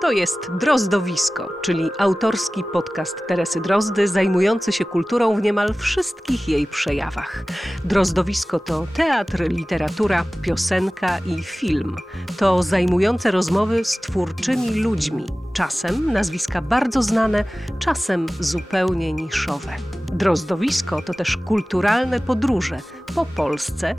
To jest Drozdowisko, czyli autorski podcast Teresy Drozdy zajmujący się kulturą w niemal wszystkich jej przejawach. Drozdowisko to teatr, literatura, piosenka i film. To zajmujące rozmowy z twórczymi ludźmi, czasem nazwiska bardzo znane, czasem zupełnie niszowe. Drozdowisko to też kulturalne podróże po Polsce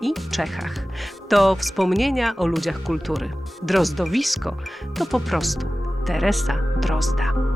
i Czechach. To wspomnienia o ludziach kultury. Drozdowisko to po prostu Teresa Drozda.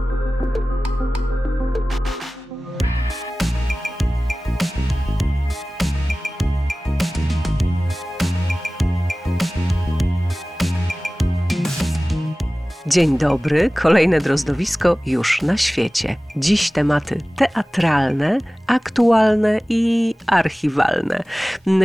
Dzień dobry, kolejne drozdowisko już na świecie. Dziś tematy teatralne, aktualne i archiwalne.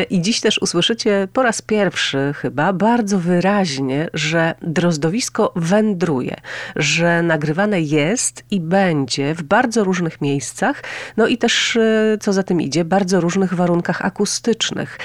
I dziś też usłyszycie po raz pierwszy chyba bardzo wyraźnie, że drozdowisko wędruje, że nagrywane jest i będzie w bardzo różnych miejscach, no i też, e, co za tym idzie, bardzo różnych warunkach akustycznych.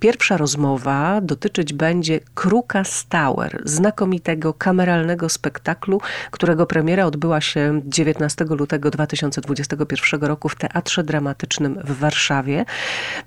Pierwsza rozmowa dotyczyć będzie Kruka Stower, znakomitego kameralnego spektaklu, którego premiera odbyła się 19 lutego 2021 roku w Teatrze Dramatycznym w Warszawie.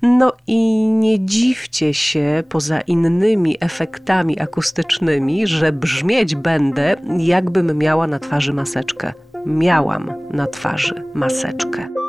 No i nie dziwcie się poza innymi efektami akustycznymi, że brzmieć będę, jakbym miała na twarzy maseczkę. Miałam na twarzy maseczkę.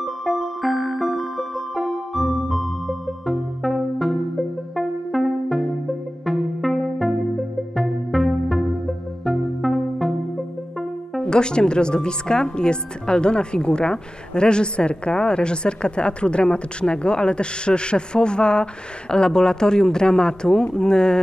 Gościem Drozdowiska jest Aldona Figura, reżyserka, reżyserka teatru dramatycznego, ale też szefowa laboratorium dramatu,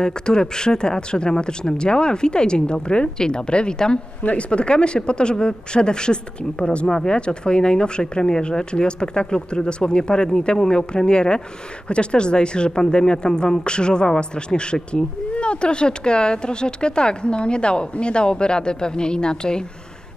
y, które przy Teatrze Dramatycznym działa. Witaj, dzień dobry. Dzień dobry, witam. No i spotykamy się po to, żeby przede wszystkim porozmawiać o Twojej najnowszej premierze, czyli o spektaklu, który dosłownie parę dni temu miał premierę, chociaż też zdaje się, że pandemia tam Wam krzyżowała strasznie szyki. No troszeczkę, troszeczkę tak. No nie, dało, nie dałoby rady pewnie inaczej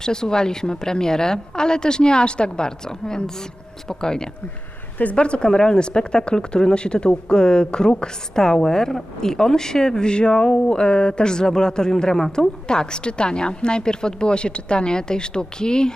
przesuwaliśmy premierę, ale też nie aż tak bardzo, więc spokojnie. To jest bardzo kameralny spektakl, który nosi tytuł e, Kruk Stower i on się wziął e, też z laboratorium dramatu? Tak, z czytania. Najpierw odbyło się czytanie tej sztuki.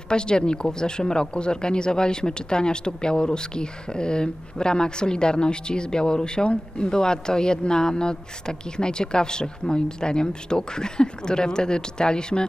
W październiku w zeszłym roku zorganizowaliśmy czytania sztuk białoruskich w ramach Solidarności z Białorusią. Była to jedna no, z takich najciekawszych, moim zdaniem, sztuk, które mhm. wtedy czytaliśmy.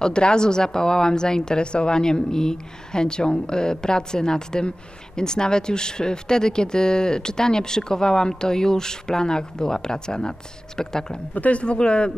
Od razu zapałałam zainteresowaniem i chęcią pracy nad tym. Więc nawet już wtedy, kiedy czytanie przykowałam, to już w planach była praca nad spektaklem. Bo to jest w ogóle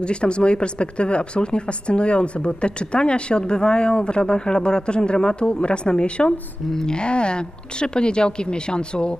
gdzieś tam z mojej perspektywy absolutnie fascynujące, bo te czytania się odbywają w ramach laboratorium dramatu raz na miesiąc? Nie, trzy poniedziałki w miesiącu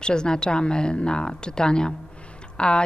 przeznaczamy na czytania a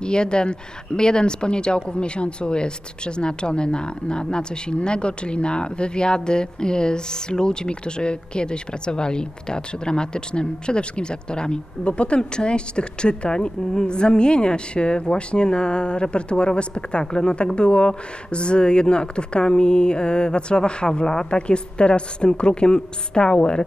jeden, jeden z poniedziałków w miesiącu jest przeznaczony na, na, na coś innego, czyli na wywiady y, z ludźmi, którzy kiedyś pracowali w teatrze dramatycznym, przede wszystkim z aktorami. Bo potem część tych czytań zamienia się właśnie na repertuarowe spektakle. No tak było z jednoaktówkami e, Wacława Hawla, tak jest teraz z tym krukiem Stauer,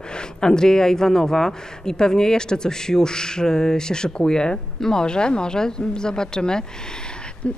Andrzeja Iwanowa i pewnie jeszcze coś już e, się szykuje. Może, może, zobaczymy.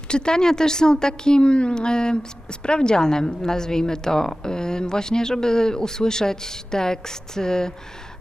Czytania też są takim y, sprawdzianem, nazwijmy to, y, właśnie, żeby usłyszeć tekst, y,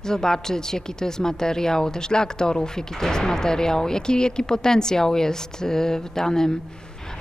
zobaczyć, jaki to jest materiał, też dla aktorów, jaki to jest materiał, jaki, jaki potencjał jest w danym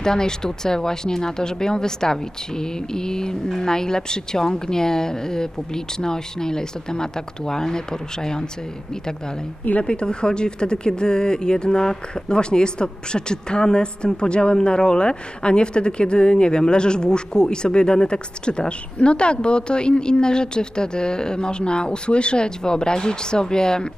danej sztuce właśnie na to, żeby ją wystawić i, i na ile przyciągnie y, publiczność, na ile jest to temat aktualny, poruszający i tak dalej. I lepiej to wychodzi wtedy, kiedy jednak, no właśnie, jest to przeczytane z tym podziałem na rolę, a nie wtedy, kiedy, nie wiem, leżysz w łóżku i sobie dany tekst czytasz. No tak, bo to in, inne rzeczy wtedy można usłyszeć, wyobrazić sobie.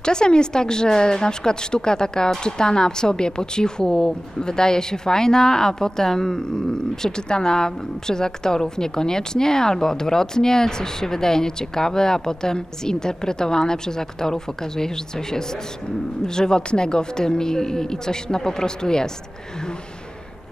Czasem jest tak, że na przykład sztuka taka czytana sobie po cichu wydaje się fajna, a potem potem mm, przeczytana przez aktorów niekoniecznie, albo odwrotnie, coś się wydaje nieciekawe, a potem zinterpretowane przez aktorów okazuje się, że coś jest mm, żywotnego w tym i, i coś no, po prostu jest.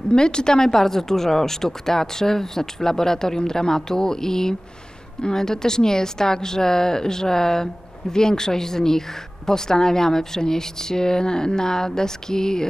My czytamy bardzo dużo sztuk w teatrze, znaczy w laboratorium dramatu i mm, to też nie jest tak, że, że większość z nich postanawiamy przenieść na deski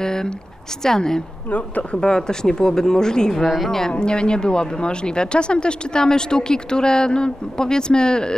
sceny. No to chyba też nie byłoby możliwe. Nie, nie, nie, nie byłoby możliwe. Czasem też czytamy sztuki, które no, powiedzmy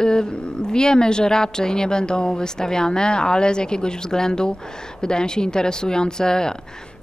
y, wiemy, że raczej nie będą wystawiane, ale z jakiegoś względu wydają się interesujące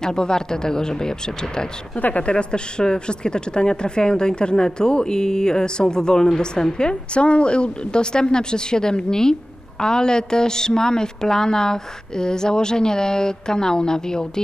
albo warte tego, żeby je przeczytać. No tak, a teraz też y, wszystkie te czytania trafiają do internetu i y, są w wolnym dostępie? Są dostępne przez 7 dni ale też mamy w planach założenie kanału na VOD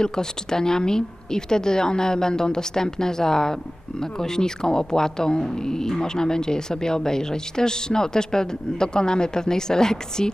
tylko z czytaniami i wtedy one będą dostępne za jakąś mhm. niską opłatą i można będzie je sobie obejrzeć. Też, no, też dokonamy pewnej selekcji,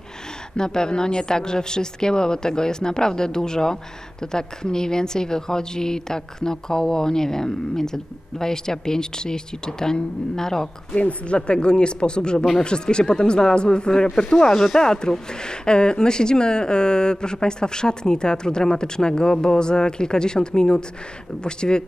na pewno nie tak, że wszystkie, bo tego jest naprawdę dużo. To tak mniej więcej wychodzi tak no koło, nie wiem, między 25-30 czytań na rok. Więc dlatego nie sposób, żeby one wszystkie się potem znalazły w repertuarze teatru. E, my siedzimy, e, proszę Państwa, w szatni Teatru Dramatycznego, bo za kilkadziesiąt minut właściwie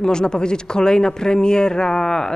można powiedzieć, kolejna premiera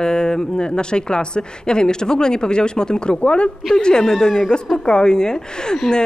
naszej klasy. Ja wiem, jeszcze w ogóle nie powiedziałyśmy o tym kruku, ale dojdziemy do niego spokojnie.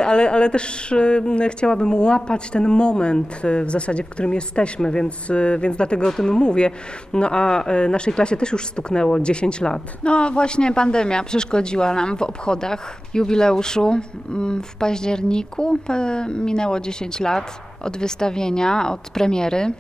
Ale, ale też chciałabym łapać ten moment e, w zasadzie, w którym jesteśmy, więc, e, więc dlatego o tym mówię. No a e, naszej klasie też już stuknęło 10 lat. No właśnie pandemia przeszkodziła nam w obchodach jubileuszu. Mm, w październiku minęło 10 lat od wystawienia, od premiery.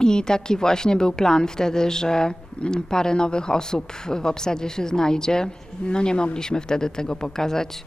I taki właśnie był plan wtedy, że mm, parę nowych osób w obsadzie się znajdzie. No nie mogliśmy wtedy tego pokazać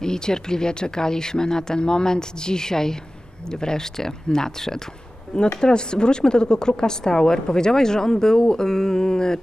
i cierpliwie czekaliśmy na ten moment. Dzisiaj wreszcie nadszedł. No teraz wróćmy do tego Kruka Stauer. Powiedziałaś, że on był um,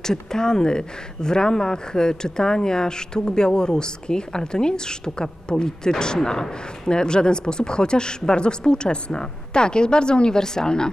czytany w ramach e, czytania sztuk białoruskich, ale to nie jest sztuka polityczna e, w żaden sposób, chociaż bardzo współczesna. Tak, jest bardzo uniwersalna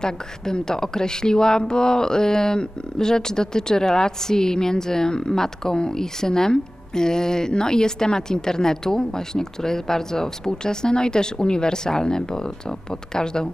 tak bym to określiła, bo y, rzecz dotyczy relacji między matką i synem. Y, no i jest temat internetu, właśnie, który jest bardzo współczesny, no i też uniwersalny, bo to pod każdą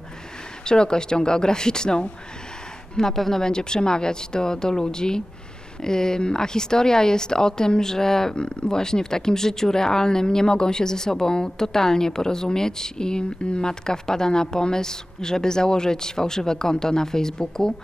szerokością geograficzną na pewno będzie przemawiać do, do ludzi. A historia jest o tym, że właśnie w takim życiu realnym nie mogą się ze sobą totalnie porozumieć i matka wpada na pomysł, żeby założyć fałszywe konto na Facebooku.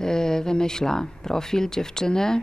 Y, wymyśla profil dziewczyny,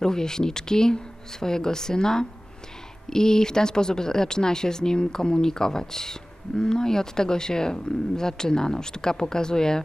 rówieśniczki swojego syna i w ten sposób zaczyna się z nim komunikować. No i od tego się zaczyna. No, sztuka pokazuje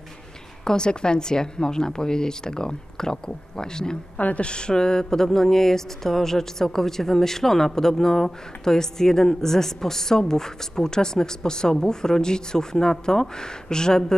konsekwencje, można powiedzieć, tego kroku właśnie. Mhm. Ale też y, podobno nie jest to rzecz całkowicie wymyślona. Podobno to jest jeden ze sposobów, współczesnych sposobów rodziców na to, żeby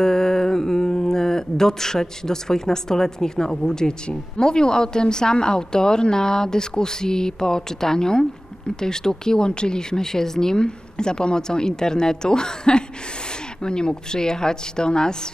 mm, dotrzeć do swoich nastoletnich na ogół dzieci. Mówił o tym sam autor na dyskusji po czytaniu tej sztuki. Łączyliśmy się z nim za pomocą internetu. bo nie mógł przyjechać do nas.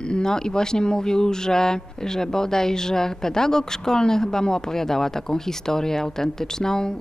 No i właśnie mówił, że, że bodaj, że pedagog szkolny chyba mu opowiadała taką historię autentyczną,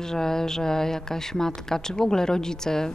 że, że jakaś matka, czy w ogóle rodzice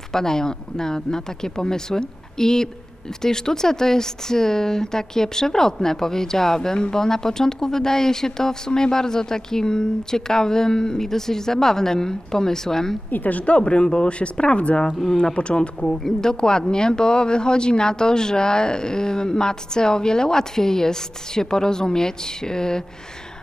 wpadają na, na takie pomysły. I w tej sztuce to jest y, takie przewrotne, powiedziałabym, bo na początku wydaje się to w sumie bardzo takim ciekawym i dosyć zabawnym pomysłem. I też dobrym, bo się sprawdza na początku. Dokładnie, bo wychodzi na to, że y, matce o wiele łatwiej jest się porozumieć y,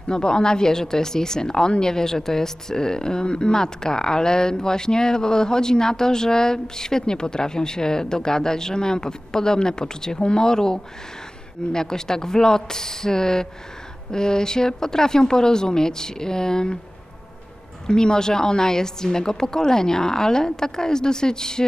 no bo ona wie, że to jest jej syn. On nie wie, że to jest y, y, matka, ale właśnie chodzi na to, że świetnie potrafią się dogadać, że mają podobne poczucie humoru, jakoś tak w lot y, się potrafią porozumieć. Mimo, że ona jest z innego pokolenia, ale taka jest dosyć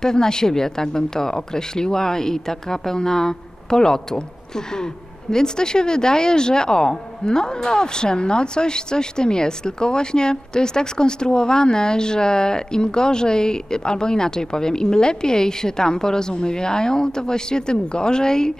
pewna siebie, tak bym to określiła, i taka pełna polotu. Mhm. Więc to się wydaje, że o, no, no owszem, no coś, coś w tym jest, tylko właśnie to jest tak skonstruowane, że im gorzej, albo inaczej powiem, im lepiej się tam porozumiewają, to właściwie tym gorzej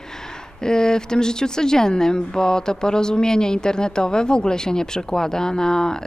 y, w tym życiu codziennym, bo to porozumienie internetowe w ogóle się nie przekłada na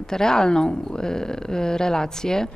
y, tę realną y, relację.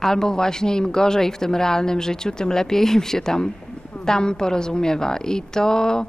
Albo właśnie im gorzej w tym realnym życiu, tym lepiej im się tam, tam porozumiewa. I to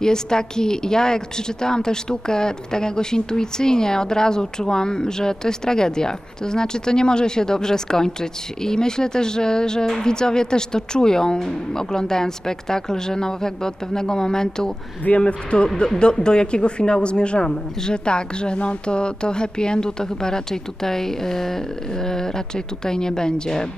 jest taki, ja jak przeczytałam tę sztukę tak jakoś intuicyjnie od razu czułam, że to jest tragedia. To znaczy to nie może się dobrze skończyć i myślę też, że, że widzowie też to czują oglądając spektakl, że no jakby od pewnego momentu... Wiemy do, do, do, jakiego finału zmierzamy. Że tak, że no to, to happy endu to chyba raczej tutaj, yy, yy, raczej tutaj nie będzie,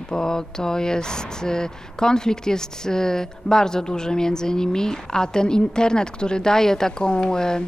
bo to jest, yy, konflikt jest bardzo duży między nimi, a ten internet, który daje taką e,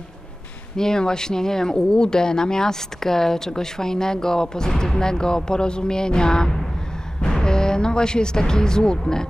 nie wiem, właśnie, nie wiem, ułudę, namiastkę czegoś fajnego, pozytywnego, porozumienia, e, no właśnie jest taki złudny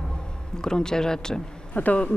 w gruncie rzeczy. A to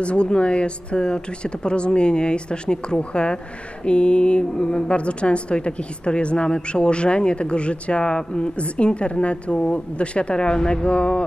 złudne jest e, oczywiście to porozumienie i strasznie kruche. I bardzo często i takie historie znamy, przełożenie tego życia z internetu do świata realnego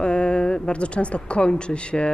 bardzo często kończy się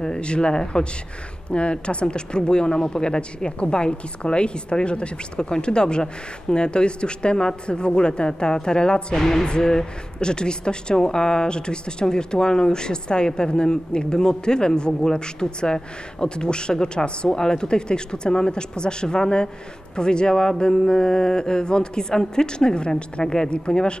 źle, choć E, czasem też próbują nam opowiadać jako bajki z kolei historię, że to się wszystko kończy dobrze. E, to jest już temat, w ogóle ta, ta, ta relacja między rzeczywistością a rzeczywistością wirtualną już się staje pewnym jakby motywem w ogóle w sztuce od dłuższego czasu, ale tutaj w tej sztuce mamy też pozaszywane, powiedziałabym, e, wątki z antycznych wręcz tragedii, ponieważ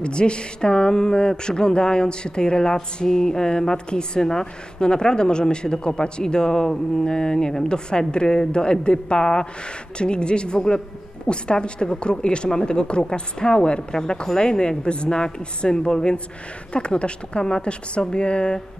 gdzieś tam e, przyglądając się tej relacji e, matki i syna, no naprawdę możemy się dokopać i do, mm, e, nie wiem, do Fedry, do Edypa, czyli gdzieś w ogóle ustawić tego kruka, jeszcze mamy tego kruka Stower, prawda, kolejny jakby znak i symbol, więc tak, no ta sztuka ma też w sobie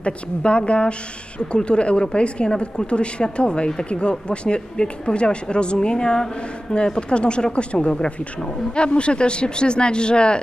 taki bagaż kultury europejskiej, a nawet kultury światowej, takiego właśnie, jak powiedziałaś, rozumienia e, pod każdą szerokością geograficzną. Ja muszę też się przyznać, że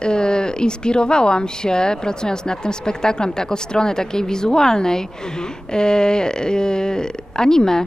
y, inspirowałam się, pracując nad tym spektaklem, tak od strony takiej wizualnej, mhm. y, y, anime,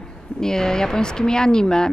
japońskimi anime.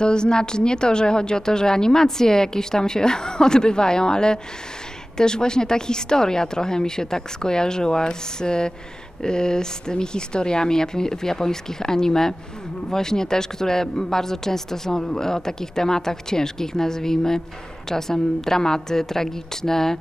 To znaczy nie to, że chodzi o to, że animacje jakieś tam się odbywają, ale też właśnie ta historia trochę mi się tak skojarzyła z, y, z tymi historiami japońskich anime. Mhm. Właśnie też, które bardzo często są o takich tematach ciężkich, nazwijmy. Czasem dramaty, tragiczne,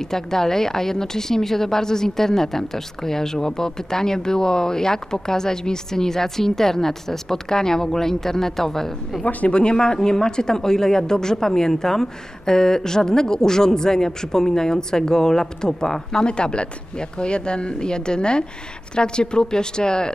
i tak dalej, a jednocześnie mi się to bardzo z internetem też skojarzyło, bo pytanie było, jak pokazać w inscenizacji internet, te spotkania w ogóle internetowe. No właśnie, bo nie, ma, nie macie tam, o ile ja dobrze pamiętam, e, żadnego urządzenia przypominającego laptopa. Mamy tablet jako jeden, jedyny. W trakcie prób jeszcze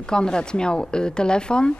y, Konrad miał y, telefon,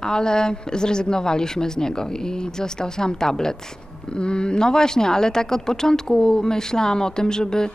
ale zrezygnowaliśmy z niego i został sam tablet. Mm, no właśnie, ale tak od początku myślałam o tym, żeby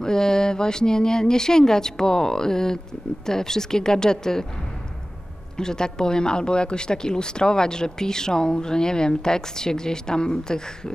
y, właśnie nie, nie sięgać po y, te wszystkie gadżety, że tak powiem, albo jakoś tak ilustrować, że piszą, że nie wiem, tekst się gdzieś tam tych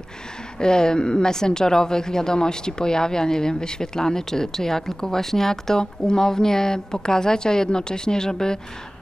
y, messengerowych wiadomości pojawia, nie wiem, wyświetlany czy, czy jak, tylko właśnie jak to umownie pokazać, a jednocześnie, żeby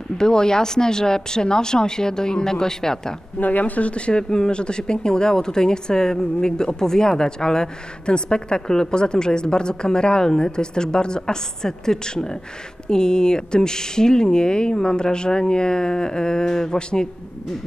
było jasne, że przenoszą się do innego mhm. świata. No ja myślę, że to, się, że to się pięknie udało. Tutaj nie chcę jakby opowiadać, ale ten spektakl, poza tym, że jest bardzo kameralny, to jest też bardzo ascetyczny i tym silniej, mam wrażenie, e, właśnie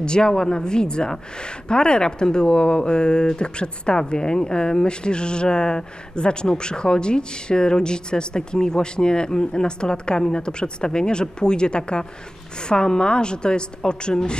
działa na widza. Parę raptem było e, tych przedstawień. E, myślisz, że zaczną przychodzić rodzice z takimi właśnie nastolatkami na to przedstawienie, że pójdzie taka fama, że to jest o czymś,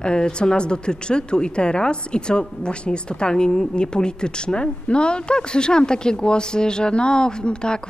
e, co nas dotyczy tu i teraz i co właśnie jest totalnie niepolityczne? No tak, słyszałam takie głosy, że no tak,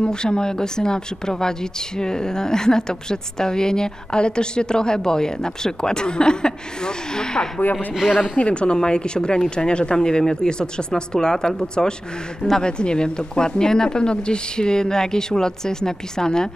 muszę mojego syna przyprowadzić e, na, na to przedstawienie, ale też się trochę boję na przykład. Mhm. No, no, tak, bo ja, bo ja nawet nie wiem, czy ono ma jakieś ograniczenia, że tam nie wiem, jest od 16 lat albo coś. Nawet nie wiem dokładnie, na pewno gdzieś na jakiejś ulotce jest napisane.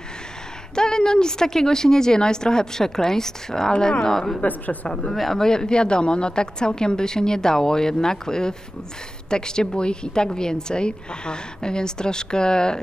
No, ale no nic takiego się nie dzieje, no jest trochę przekleństw, ale no, no bez przesady. Wi wiadomo, no tak całkiem by się nie dało jednak. W, w, tekście było ich i tak więcej, Aha. więc troszkę y,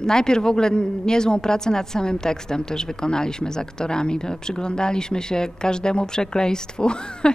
najpierw w ogóle niezłą pracę nad samym tekstem też wykonaliśmy z aktorami. Przyglądaliśmy się każdemu przekleństwu. Mhm.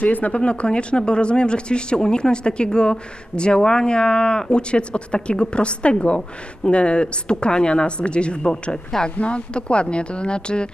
Czy jest na pewno konieczne, bo rozumiem, że chcieliście uniknąć takiego działania, uciec od takiego prostego e, stukania nas gdzieś w boczek. Tak, no dokładnie. To znaczy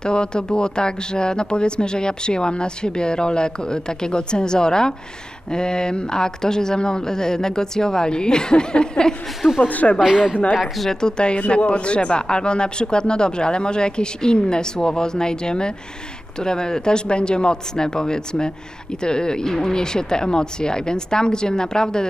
to, to było tak, że no powiedzmy, że ja przyjęłam na siebie rolę takiego cenzora, a aktorzy ze mną e, negocjowali. Tu potrzeba jednak. Tak, że tutaj jednak przyłożyć. potrzeba. Albo na przykład, no dobrze, ale może jakieś inne słowo znajdziemy, które też będzie mocne, powiedzmy, i, te, i uniesie te emocje. Więc tam, gdzie naprawdę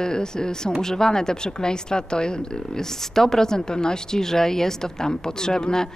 są używane te przekleństwa, to jest 100% pewności, że jest to tam potrzebne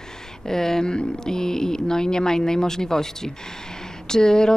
mhm. i, no i nie ma innej możliwości czy ro,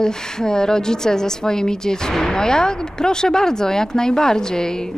rodzice ze swoimi dziećmi? No ja proszę bardzo, jak najbardziej,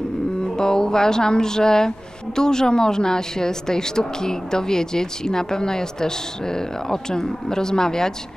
bo uważam, że dużo można się z tej sztuki dowiedzieć i na pewno jest też y, o czym rozmawiać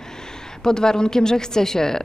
pod warunkiem, że chce się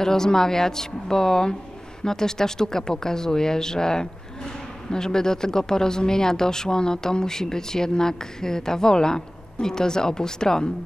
y, rozmawiać, bo no też ta sztuka pokazuje, że no żeby do tego porozumienia doszło, no to musi być jednak y, ta wola i to z obu stron.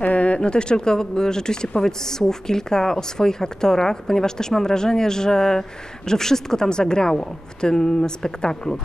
E, no to jeszcze tylko e, rzeczywiście powiedz słów kilka o swoich aktorach, ponieważ też mam wrażenie, że, że wszystko tam zagrało w tym spektaklu.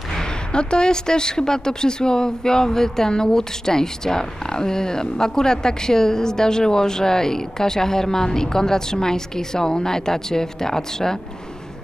No to jest też chyba to przysłowiowy ten łód szczęścia. E, akurat tak się zdarzyło, że Kasia Herman i Konrad Szymański są na etacie w teatrze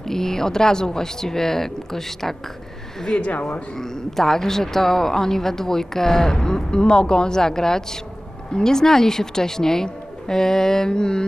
i od razu właściwie jakoś tak Wiedziałaś. Tak, że to oni we dwójkę mogą zagrać. Nie znali się wcześniej.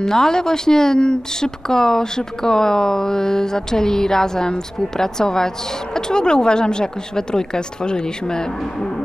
No ale właśnie szybko, szybko y, zaczęli razem współpracować. Znaczy w ogóle uważam, że jakoś we trójkę stworzyliśmy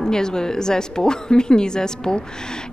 niezły zespół, mini zespół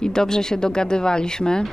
i dobrze się dogadywaliśmy.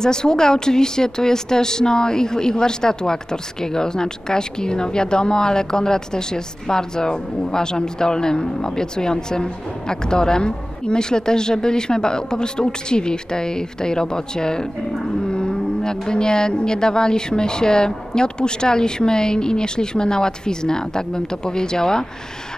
Zasługa oczywiście tu jest też no, ich, ich warsztatu aktorskiego, znaczy Kaśki no wiadomo, ale Konrad też jest bardzo uważam zdolnym, obiecującym aktorem. I myślę też, że byliśmy po prostu uczciwi w tej, w tej robocie. Mm, jakby nie, nie dawaliśmy się, nie odpuszczaliśmy i nie szliśmy na łatwiznę, tak bym to powiedziała.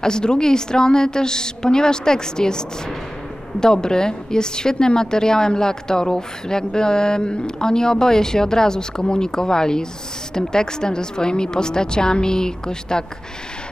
A z drugiej strony też, ponieważ tekst jest dobry, jest świetnym materiałem dla aktorów. Jakby oni oboje się od razu skomunikowali z tym tekstem, ze swoimi postaciami, jakoś tak.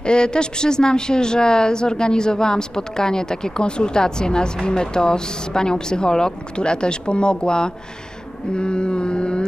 Y, też przyznam się, że zorganizowałam spotkanie, takie konsultacje, nazwijmy to, z panią psycholog, która też pomogła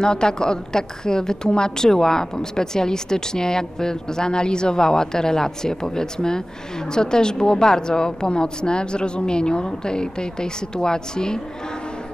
no tak, tak wytłumaczyła specjalistycznie, jakby zanalizowała te relacje, powiedzmy, co też było bardzo pomocne w zrozumieniu tej, tej, tej sytuacji.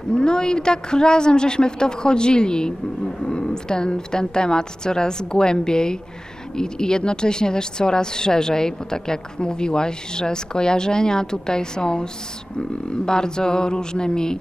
No i tak razem żeśmy w to wchodzili, w ten, w ten temat coraz głębiej i, i jednocześnie też coraz szerzej, bo tak jak mówiłaś, że skojarzenia tutaj są z bardzo różnymi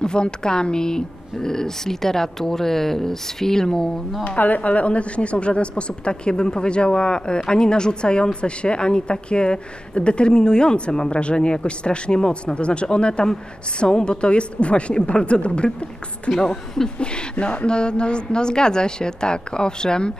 wątkami y, z literatury, z filmu. No. Ale, ale one też nie są w żaden sposób takie, bym powiedziała, y, ani narzucające się, ani takie determinujące, mam wrażenie, jakoś strasznie mocno. To znaczy one tam są, bo to jest właśnie bardzo dobry tekst. No, no, no, no, no zgadza się, tak, owszem.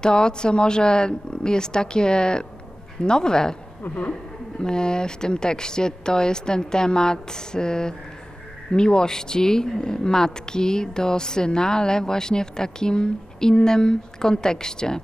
To, co może jest takie nowe mhm. Y, w tym tekście, to jest ten temat miłości matki do syna, ale właśnie w takim innym kontekście.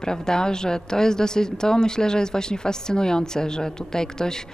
Prawda, że to jest dosyć, to myślę, że jest właśnie fascynujące, że tutaj ktoś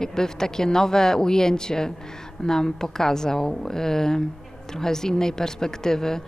jakby w takie nowe ujęcie nam pokazał, y, trochę z innej perspektywy.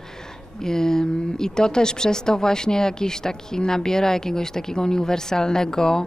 Y, I to też przez to właśnie jakiś taki nabiera jakiegoś takiego uniwersalnego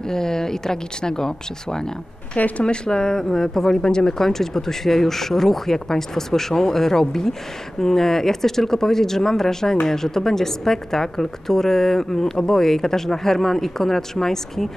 y, i tragicznego przesłania. Ja jeszcze myślę, e, powoli będziemy kończyć, bo tu się już ruch, jak Państwo słyszą, e, robi. E, ja chcę jeszcze tylko powiedzieć, że mam wrażenie, że to będzie spektakl, który oboje, i Katarzyna Herman i Konrad Szymański,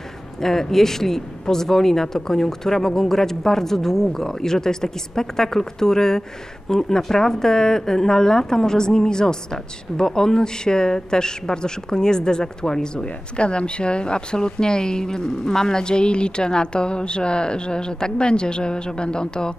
jeśli pozwoli na to koniunktura, mogą grać bardzo długo i że to jest taki spektakl, który mm, naprawdę e, na lata może z nimi zostać, bo on się też bardzo szybko nie zdezaktualizuje. Zgadzam się absolutnie i mam nadzieję i liczę na to, że, że, że tak będzie, że, że będą to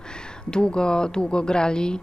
długo, długo grali.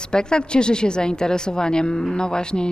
Spektakl cieszy się zainteresowaniem. No właśnie,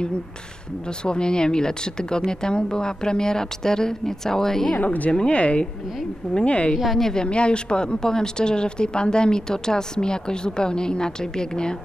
dosłownie nie wiem ile, trzy tygodnie temu była premiera, cztery niecałe. I... Nie, no gdzie mniej? Mniej? Mniej. Ja nie wiem, ja już powiem szczerze, że w tej pandemii to czas mi jakoś zupełnie inaczej biegnie.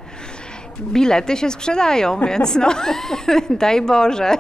Bilety się sprzedają, więc no daj Boże.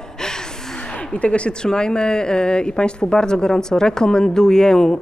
I tego się trzymajmy e, i Państwu bardzo gorąco rekomenduję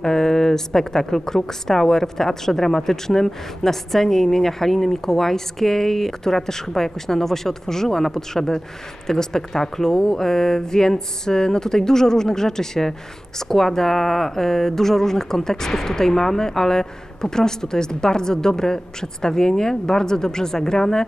e, spektakl Kruk Tower w Teatrze Dramatycznym na scenie imienia Haliny Mikołajskiej, która też chyba jakoś na nowo się otworzyła na potrzeby tego spektaklu, e, więc no tutaj dużo różnych rzeczy się składa, dużo różnych kontekstów tutaj mamy, ale po prostu to jest bardzo dobre przedstawienie, bardzo dobrze zagrane,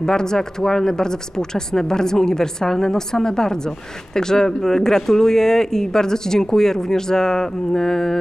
bardzo aktualne, bardzo współczesne, bardzo uniwersalne, no same bardzo. Także e, gratuluję i bardzo Ci dziękuję również za,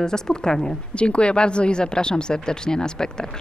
e, za spotkanie. Dziękuję bardzo i zapraszam serdecznie na spektakl.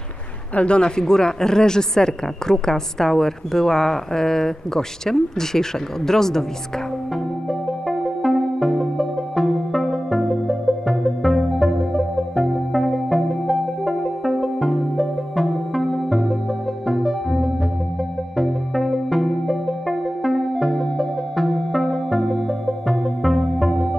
Aldona Figura, reżyserka Kruka Stauer, była e, gościem dzisiejszego Drozdowiska.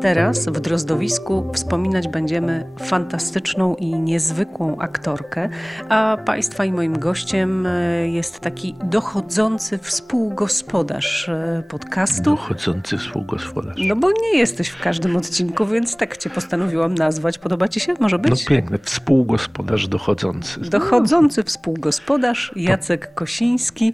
Teraz w Drozdowisku wspominać będziemy fantastyczną i niezwykłą aktorkę, a Państwa i moim gościem e, jest taki dochodzący współgospodarz e, podcastu. Dochodzący współgospodarz. No bo nie jesteś w każdym odcinku, więc tak Cię postanowiłam nazwać. Podoba Ci się? Może być? No piękne. Współgospodarz dochodzący. Dochodzący współgospodarz Jacek Kosiński.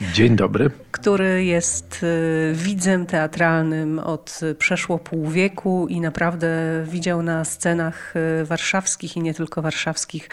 Dzień dobry. Który jest e, widzem teatralnym od przeszło pół wieku i naprawdę widział na scenach e, warszawskich i nie tylko warszawskich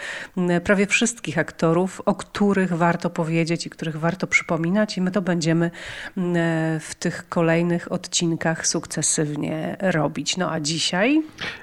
prawie wszystkich aktorów, o których warto powiedzieć i których warto przypominać i my to będziemy w tych kolejnych odcinkach sukcesywnie robić. No a dzisiaj?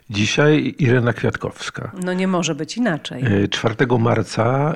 Dzisiaj Irena Kwiatkowska. No nie może być inaczej. 4 e, marca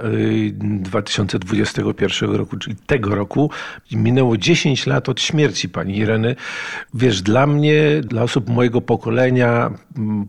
2021 e, roku, czyli tego roku, minęło 10 lat od śmierci pani Ireny. Wiesz, dla mnie, dla osób mojego pokolenia, pokolenia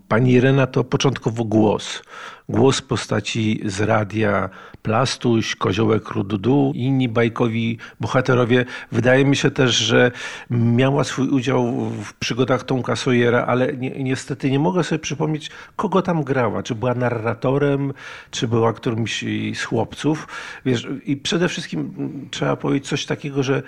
pani Irena to początkowo głos. Głos postaci z radia Plastuś, Koziołek Rududu, inni bajkowi bohaterowie. Wydaje mi się też, że miała swój udział w przygodach Tomka Sawyera, ale ni niestety nie mogę sobie przypomnieć, kogo tam grała. Czy była narratorem, czy była którymś z chłopców. Wiesz, I przede wszystkim trzeba powiedzieć coś takiego, że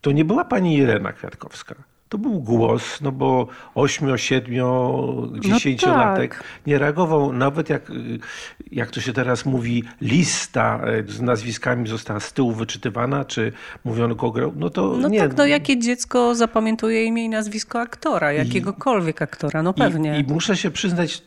to nie była pani Irena Kwiatkowska to był głos, no bo 8, 7, 10 no latek tak. nie reagował. Nawet jak, jak to się teraz mówi, lista e, z nazwiskami została z tyłu wyczytywana, czy mówiono kogo no to no nie. tak, no jakie dziecko zapamiętuje imię i nazwisko aktora, jakiegokolwiek aktora, no pewnie. I, i muszę się przyznać,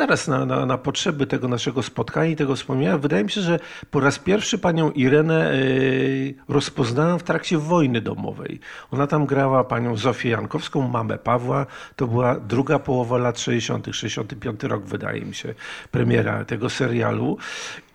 teraz na, na, na, potrzeby tego naszego spotkania i tego wspomnienia, wydaje mi się, że po raz pierwszy panią Irenę y, rozpoznałem w trakcie wojny domowej. Ona tam grała panią Zofię Jankowską, mamę Pawła. To była druga połowa lat 60., 65 rok wydaje mi się, premiera tego serialu.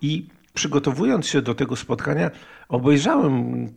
I przygotowując się do tego spotkania, obejrzałem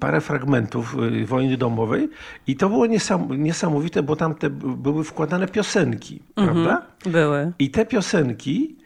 parę fragmentów y, Wojny Domowej i to było niesamowite, bo tam te były wkładane piosenki, mhm, prawda? Były. I te piosenki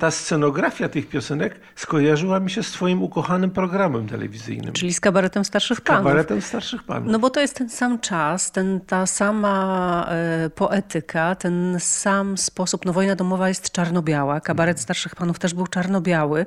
ta scenografia tych piosenek skojarzyła mi się z twoim ukochanym programem telewizyjnym. Czyli z kabaretem starszych panów. Kabaretem starszych panów. No bo to jest ten sam czas, ten, ta sama e, poetyka, ten sam sposób. No wojna domowa jest czarno-biała, kabaret starszych panów też był czarno-biały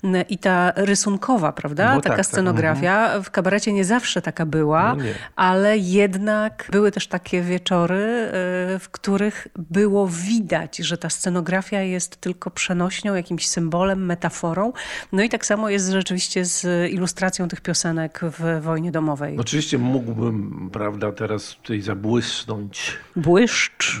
i ta rysunkowa, prawda? No taka tak, scenografia. Tak. W kabarecie nie zawsze taka była, no ale jednak były też takie wieczory, e, w których było widać, że ta scenografia jest tylko przenośna jakimś symbolem, metaforą. No i tak samo jest rzeczywiście z ilustracją tych piosenek w wojnie domowej. Oczywiście mógłbym, prawda, teraz tutaj zabłysnąć. Błyszcz.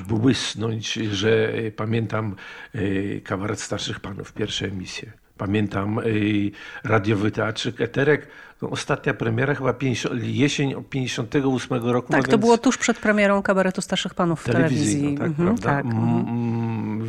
Błysnąć, że pamiętam e, kabaret starszych panów, pierwsze emisje. Pamiętam y, radiowy teatrzyk Eterek. No, ostatnia premiera chyba 50, jesień 58 roku. Tak, no to było tuż przed premierą kabaretu Starszych Panów w telewizji. Tak, mhm, tak.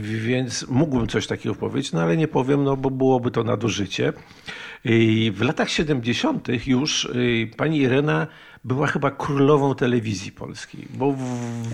Więc mógłbym coś takiego powiedzieć, no ale nie powiem, no bo byłoby to nadużycie. W latach 70. już y, pani Irena była chyba królową telewizji polskiej. Bo w,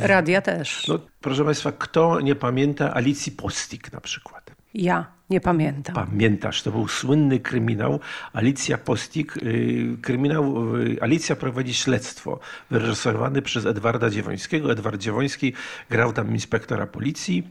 Radia też. No, proszę Państwa, kto nie pamięta Alicji Postik na przykład? Ja nie pamiętam. Pamiętasz, to był słynny kryminał. Alicja Postik, y, kryminał, y, Alicja prowadzi śledztwo, wyreżyserowany przez Edwarda Dziewońskiego. Edward Dziewoński grał tam inspektora policji.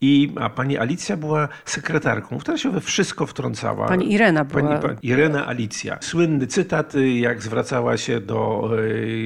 I, a pani Alicja była sekretarką, która się we wszystko wtrącała. Pani Irena była. Pani, pani Irena Alicja. Słynny cytat, y, jak zwracała się do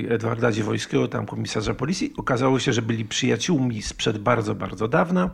Edwarda Dziewojskiego, tam komisarza policji. Okazało się, że byli przyjaciółmi sprzed bardzo, bardzo dawna.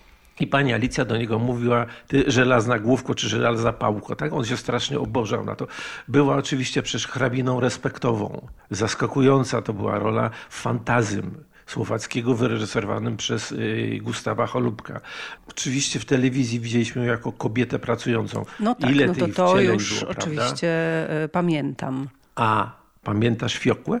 I pani Alicja do niego mówiła, ty żelazna główko czy żelazna pałko. Tak? On się strasznie obożał na to. Była oczywiście przecież hrabiną respektową. Zaskakująca to była rola fantazym słowackiego wyreżyserowanym przez y, Gustawa Cholubka. Oczywiście w telewizji widzieliśmy ją jako kobietę pracującą. No tak, Ile no to, to już było, oczywiście prawda? pamiętam. A pamiętasz Fiokłę?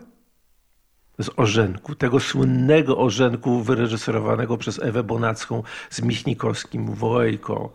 Z Orzenku, tego słynnego Orzenku wyreżyserowanego przez Ewę Bonacką z Michnikowskim, Wojko,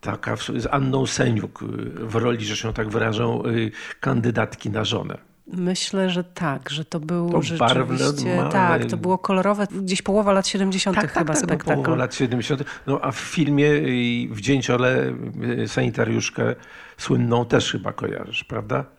taka z Anną Seniuk w roli, że się tak wyrażą, y, kandydatki na żonę. Myślę, że tak, że to był to rzeczywiście... Barwne, tak, to było kolorowe, gdzieś połowa lat 70. Tak, chyba tak, tak, spektakl. No, połowa lat 70. No a w filmie w Dzięciole y, sanitariuszkę słynną też chyba kojarzysz, prawda?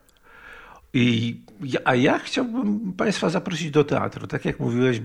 I, a ja chciałbym Państwa zaprosić do teatru. Tak jak mówiłeś,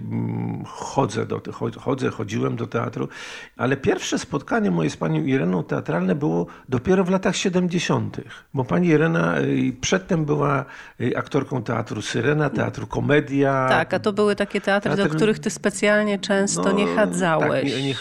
chodzę, do, chodzę, chodziłem do teatru, ale pierwsze spotkanie moje z panią Ireną teatralne było dopiero w latach 70., bo pani Irena y, przedtem była y, aktorką teatru Syrena, teatru Komedia. Tak, a to były takie teatry, teatr... do których ty specjalnie często no, nie chadzałeś. Tak, nie, nie,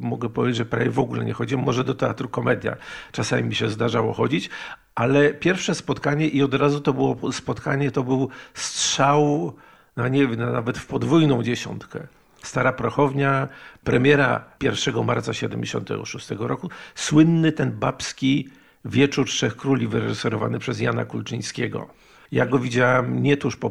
mogę powiedzieć, że prawie w ogóle nie chodziłem. Może do teatru Komedia czasami mi się zdarzało chodzić, ale pierwsze spotkanie i od razu to było spotkanie, to był strzał, no nie wiem, nawet w podwójną dziesiątkę. Stara Prochownia, premiera 1 marca 76 roku. Słynny ten babski Wieczór Trzech Króli wyreżyserowany przez Jana Kulczyńskiego. Ja go widziałam nie tuż po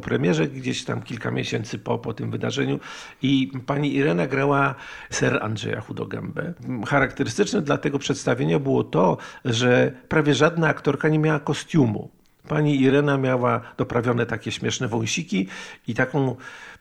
premierze, gdzieś tam kilka miesięcy po, po tym wydarzeniu i pani Irena grała ser Andrzeja Chudogębę. Charakterystyczne dla tego przedstawienia było to, że prawie żadna aktorka nie miała kostiumu. Pani Irena miała doprawione takie śmieszne wąsiki i taką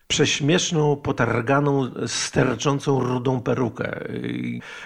prześmieszną, potarganą, sterczącą rudą perukę.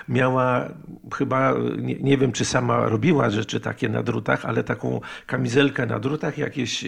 Miała chyba, nie, nie, wiem czy sama robiła rzeczy takie na drutach, ale taką kamizelkę na drutach, jakieś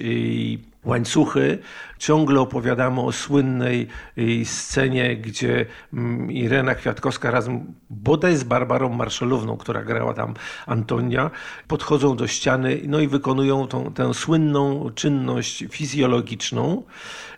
łańcuchy. Ciągle opowiadamy o słynnej y, scenie, gdzie mm, Irena Kwiatkowska razem bodaj z Barbarą Marszalówną, która grała tam Antonia, podchodzą do ściany no i wykonują tą, tę słynną czynność fizjologiczną.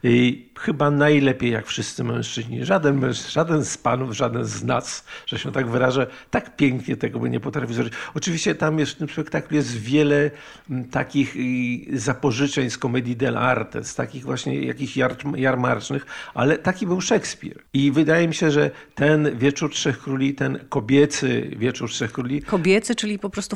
I chyba najlepiej jak wszyscy mężczyźni. Żaden, żaden z panów, żaden z nas, że się tak wyrażę, tak pięknie tego by nie potrafi zrobić. Oczywiście tam jest w tym spektaklu jest wiele mm, takich y, zapożyczeń z komedii del arte, z takich właśnie jakichś jar, jarmarcznych, ale taki był Szekspir. I wydaje mi się, że ten Wieczór Trzech Króli, ten kobiecy Wieczór Trzech Króli... Kobiecy, czyli po prostu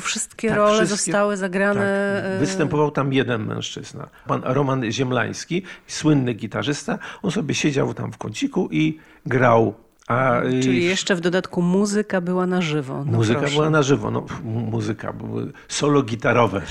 wszystkie tak, role wszystkie, zostały zagrane... Tak, występował tam jeden mężczyzna, pan Roman Ziemlański, słynny gitarzysta. On sobie siedział tam w kąciku i grał a, Czyli jeszcze w dodatku muzyka była na żywo. No muzyka proszę. była na żywo. No, muzyka, były solo gitarowe.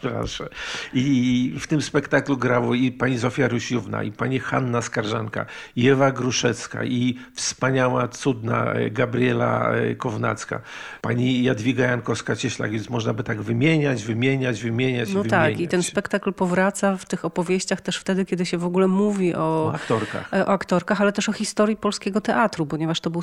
Proszę. I w tym spektaklu grało i pani Zofia Rusiówna, i pani Hanna Skarżanka, i Ewa Gruszecka, i wspaniała, cudna e, Gabriela e, Kownacka, pani Jadwiga Jankowska-Cieślak. Więc można by tak wymieniać, wymieniać, wymieniać, No wymieniać. tak, i ten spektakl powraca w tych opowieściach też wtedy, kiedy się w ogóle mówi o, o aktorkach. E, o aktorkach, ale też o historii polskiego teatru, bo ponieważ to był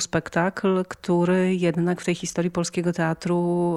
spektakl, który jednak w tej historii polskiego teatru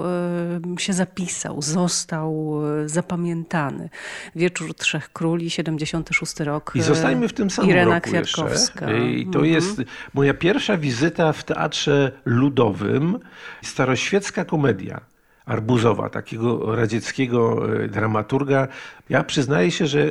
się zapisał, został e, zapamiętany. Wieczór Trzech Króli, 76 rok. I zostajmy w tym samym Irena roku Kwiatkowska. Jeszcze. I to mhm. jest moja pierwsza wizyta w teatrze ludowym. Staroświecka komedia. Arbuzowa, takiego radzieckiego e, dramaturga. Ja przyznaję się, że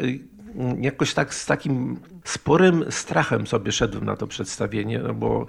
jakoś tak z takim sporym strachem sobie szedłem na to przedstawienie, no bo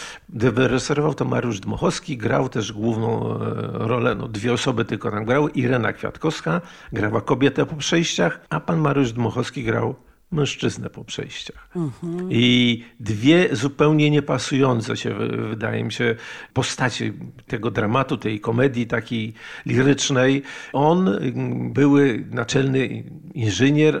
wyreżyserował to Mariusz Dmochowski, grał też główną e, rolę, no dwie osoby tylko tam grały, Irena Kwiatkowska grała kobietę po przejściach, a pan Mariusz Dmochowski grał mężczyznę po przejściach. Mhm. I dwie zupełnie niepasujące się, wydaje mi się, postacie tego dramatu, tej komedii takiej lirycznej. On mm, były naczelny inżynier,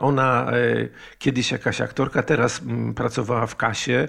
ona e, kiedyś jakaś aktorka, teraz mm, pracowała w kasie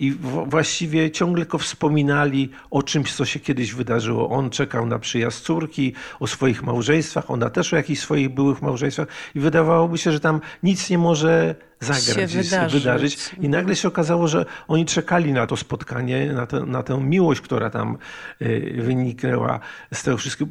i właściwie ciągle tylko wspominali o czymś, co się kiedyś wydarzyło. On czekał na przyjazd córki, o swoich małżeństwach, ona też o jakichś swoich byłych małżeństwach i wydawałoby się, że tam nic nie może zagrać, się wydarzyć. wydarzyć. I nagle się okazało, że oni czekali na to spotkanie, na, te, na tę miłość, która tam y, wyniknęła z tego wszystkiego.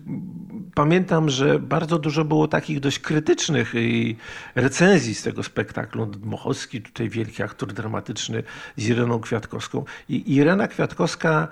Pamiętam, że bardzo dużo było takich dość krytycznych y, recenzji z tego spektaklu. Dmochowski, tutaj wielki aktor dramatyczny z Ireną Kwiatkowską. I Irena Kwiatkowska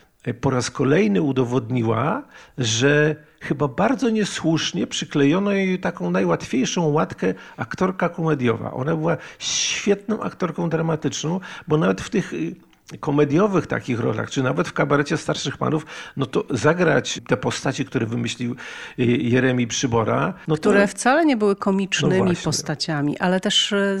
po raz kolejny udowodniła, że chyba bardzo niesłusznie przyklejono jej taką najłatwiejszą łatkę aktorka komediowa. Ona była świetną aktorką dramatyczną, bo nawet w tych y, komediowych takich rolach, czy nawet w kabarecie starszych panów, no to zagrać te postaci, które wymyślił y, Jeremi Przybora. No które to... wcale nie były komicznymi no postaciami, ale też y,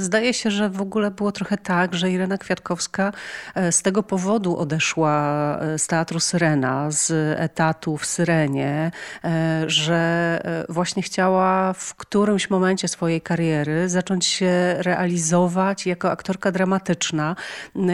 zdaje się, że w ogóle było trochę tak, że Irena Kwiatkowska e, z tego powodu odeszła e, z Teatru Syrena, z etatu w Syrenie, e, że właśnie chciała w którymś momencie swojej kariery zacząć się realizować jako aktorka dramatyczna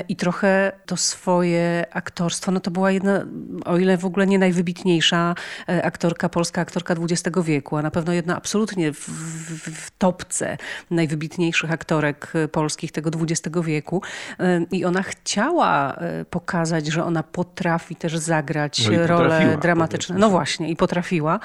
i trochę to swoje aktorstwo, no to była jedna, o ile w ogóle nie najwybitniejsza e, aktorka, polska aktorka XX wieku, a na pewno jedna absolutnie w, w, w topce najwybitniejszych aktorek e, polskich tego XX wieku. E, I ona chciała pokazać, że ona potrafi też zagrać no role dramatyczne. No właśnie, i potrafiła.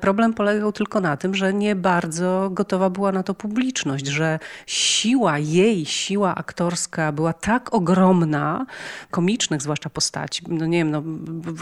Problem polegał tylko na tym, że nie bardzo gotowa była na to publiczność, że siła, jej siła aktorska była tak ogromna, komicznych zwłaszcza postaci. No nie wiem, no,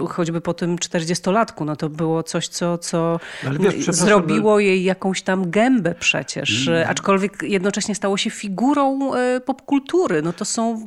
choćby po tym 40-latku, no to było coś, co, co no wiesz, zrobiło jej jakąś tam gębę przecież, mm. aczkolwiek jednocześnie stało się figurą e, popkultury. No to są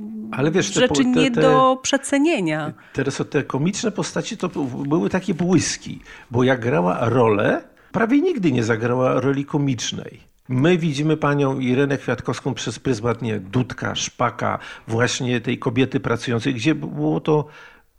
wiesz, rzeczy te, te, nie do przecenienia. Teraz te komiczne postaci to były takie błyski, bo jak grała rolę, prawie nigdy nie zagrała roli komicznej. My widzimy panią Irenę Kwiatkowską przez pryzmat nie, Dudka, Szpaka, właśnie tej kobiety pracującej, gdzie było to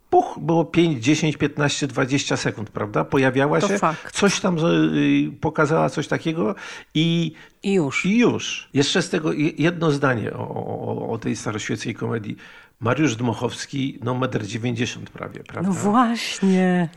puch, było 5, 10, 15, 20 sekund, prawda? Pojawiała to się, fakt. coś tam y, pokazała, coś takiego i, I już. I już. Jeszcze z tego jedno zdanie o, o, o tej staroświeckiej komedii. Mariusz Dmochowski, no metr 90 prawie, prawda? No właśnie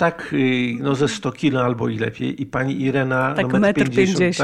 tak y, no ze 100 kilo albo i lepiej i pani Irena tak, no metr 50,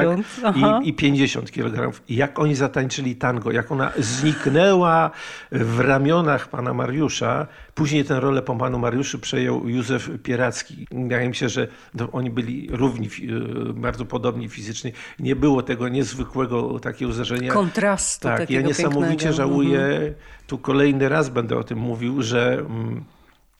tak, i, i 50 kg. I jak oni zatańczyli tango, jak ona zniknęła w ramionach pana Mariusza, później tę rolę po panu Mariuszu przejął Józef Pieracki. Wydaje mi się, że oni byli równi, y, bardzo podobni fizycznie. Nie było tego niezwykłego takiego zdarzenia. Kontrastu Tak, ja niesamowicie pięknego. żałuję, mhm. tu kolejny raz będę o tym mówił, że mm,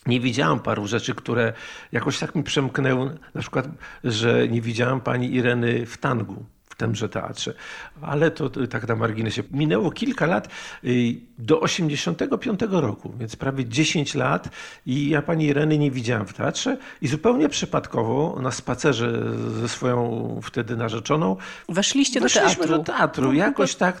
nie widziałam paru rzeczy, które jakoś tak mi przemknęły. Na przykład, że nie widziałam pani Ireny w tangu tymże teatrze. Ale to, to tak na marginesie. Minęło kilka lat y, do 85 roku, więc prawie 10 lat i ja pani Ireny nie widziałam w teatrze i zupełnie przypadkowo na spacerze ze swoją wtedy narzeczoną weszliśmy do teatru. do teatru. Jakoś tak,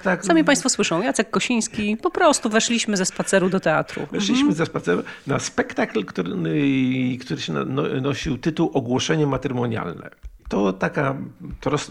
tak. Sami państwo słyszą, Jacek Kosiński, po prostu weszliśmy ze spaceru do teatru. Weszliśmy mhm. ze spaceru na spektakl, który, y, który się no, nosił tytuł Ogłoszenie matrymonialne. To taka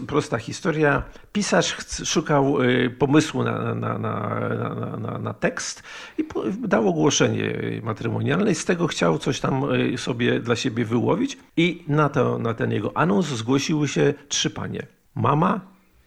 prosta historia. Pisarz szukał y, pomysłu na, na, na, na, tekst i dał ogłoszenie matrymonialne i z tego chciał coś tam y, sobie dla siebie wyłowić. I na, to, na ten jego anons zgłosiły się trzy panie. Mama,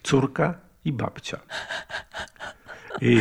córka i babcia. I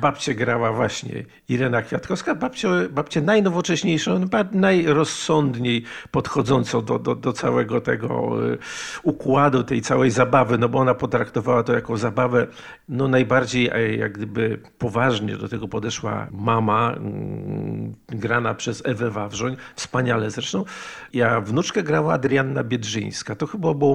babcie grała właśnie Irena Kwiatkowska, babcie, babcie najnowocześniejszą, najrozsądniej podchodzącą do, do, do całego tego y, układu, tej całej zabawy, no bo ona potraktowała to jako zabawę, no najbardziej jak gdyby poważnie do tego podeszła mama, mm, grana przez Ewę Wawrzoń, wspaniale zresztą. Ja wnuczkę grała Adrianna Biedrzyńska. To chyba było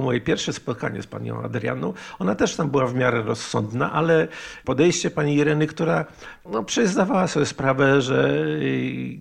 moje pierwsze spotkanie z panią Adrianną. Ona też tam była w miarę rozsądna, ale podejście pani Ireny, która no, przecież zdawała sobie sprawę, że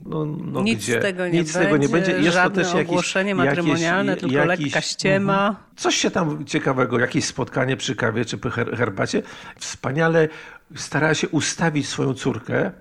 no, no nic, gdzie, z tego nie nic z tego nie będzie. Jest to też jakieś, ogłoszenie matrymonialne, jakieś, tylko jakiś, lekka ściema. Mhm. Coś się tam ciekawego, jakieś spotkanie przy kawie czy przy herbacie. Wspaniale starała się ustawić swoją córkę,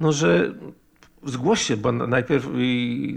no że zgłoś się, bo najpierw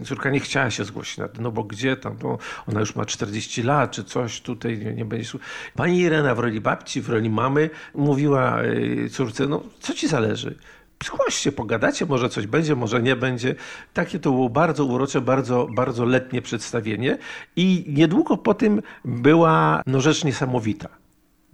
córka nie chciała się zgłosić, no bo gdzie tam, no, ona już ma 40 lat, czy coś tutaj nie, nie będzie. Pani Irena w roli babci, w roli mamy mówiła y, córce, no co ci zależy? chodźcie, pogadacie, może coś będzie, może nie będzie. Takie to było bardzo urocze, bardzo, bardzo letnie przedstawienie i niedługo po tym była no, rzecz niesamowita.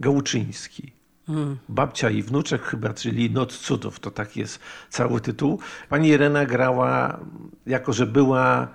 Gałczyński. Hmm. Babcia i wnuczek chyba, czyli Noc Cudów, to tak jest cały tytuł. Pani Irena grała, jako że była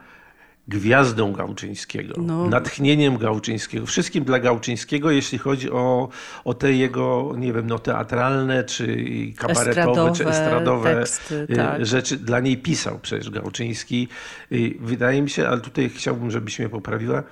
gwiazdą Gałczyńskiego, no. natchnieniem Gałczyńskiego, wszystkim dla Gałczyńskiego, jeśli chodzi o, o te jego, nie wiem, no teatralne, czy kabaretowe, estradowe, czy estradowe teksty, y, tak. rzeczy. Dla niej pisał przecież Gałczyński. Y, wydaje mi się, ale tutaj chciałbym, żebyś mnie poprawiła,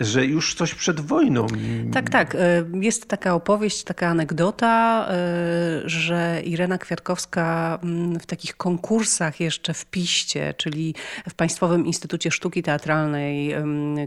że już coś przed wojną. Tak, tak. E, jest taka opowieść, taka anegdota, e, że Irena Kwiatkowska mm, w takich konkursach jeszcze w Piście, czyli w Państwowym Instytucie Sztuki Teatralnej,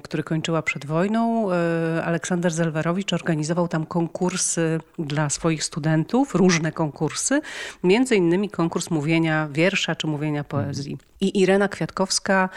który kończyła przed wojną, e, Aleksander Zelwerowicz organizował tam konkursy dla swoich studentów, różne konkursy, między innymi konkurs mówienia wiersza czy mówienia poezji. I Irena Kwiatkowska,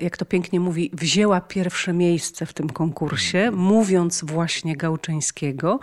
jak to pięknie mówi, wzięła pierwsze miejsce w tym konkursie, mówiąc właśnie Gałczyńskiego.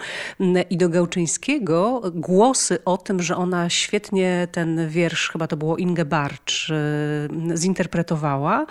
I do Gałczyńskiego głosy o tym, że ona świetnie ten wiersz, chyba to było Inge Barcz, y, zinterpretowała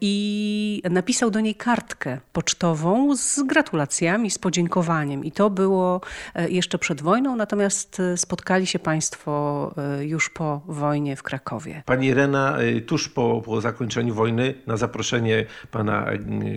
i napisał do niej kartkę pocztową z gratulacjami, z podziękowaniem. I to było e, jeszcze przed wojną, natomiast e, spotkali się państwo e, już po wojnie w Krakowie. Pani Irena tuż po, po zakończeniu wojny na zaproszenie pana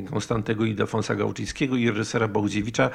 Konstantego i Ildefonsa Gałczyńskiego i reżysera Bołdziewicza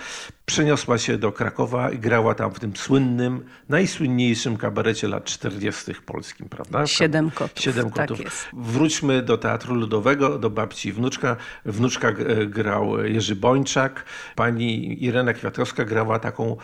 przeniosła się do Krakowa i grała tam w tym słynnym, najsłynniejszym kabarecie lat 40. polskim, prawda? Siedem kotów. Siedem tak kotów. Tak Wróćmy do Teatru Ludowego, do babci i wnuczka. Wnuczka grał Jerzy Bończak, pani Irena Kwiatkowska grała taką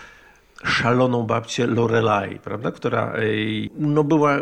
szaloną babcię Lorelai, prawda? która no, była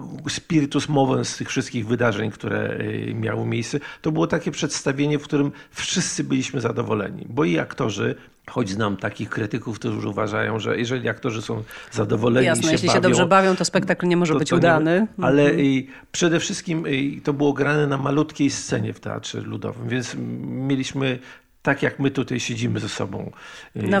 spiritus z tych wszystkich wydarzeń, które miały miejsce. To było takie przedstawienie, w którym wszyscy byliśmy zadowoleni, bo i aktorzy, choć znam takich krytyków, którzy uważają, że jeżeli aktorzy są zadowoleni Jasne, się jeśli bawią, się dobrze bawią, to spektakl nie może to, być to udany. Nie, ale mhm. przede wszystkim to było grane na malutkiej scenie w Teatrze Ludowym, więc mieliśmy tak jak my tutaj siedzimy ze sobą. Y, na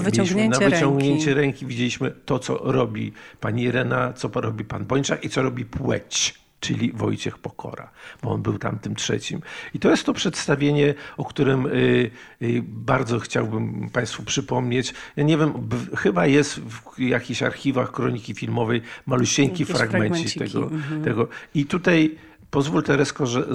wyciągnięcie, na wyciągnięcie ręki. ręki. Widzieliśmy to, co robi pani Irena, co robi pan Bończak i co robi płeć czyli Wojciech Pokora, bo on był tam tym trzecim. I to jest to przedstawienie, o którym y, y, bardzo chciałbym Państwu przypomnieć. Ja nie wiem, chyba jest w jakichś archiwach kroniki filmowej malusieńki fragmencik tego, mhm. tego. I tutaj pozwól Teresko, że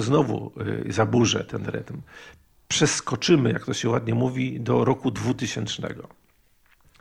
znowu zaburzę ten rytm przeskoczymy, jak to się ładnie mówi, do roku 2000.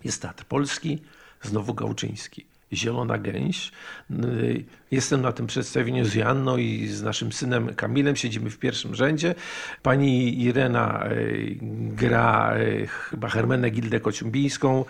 Jest Teatr Polski, znowu Gałczyński. Zielona Gęś. Jestem na tym przedstawieniu z Janną i z naszym synem Kamilem. Siedzimy w pierwszym rzędzie. Pani Irena e, gra e, chyba Hermenę Gildę Kociumbińską.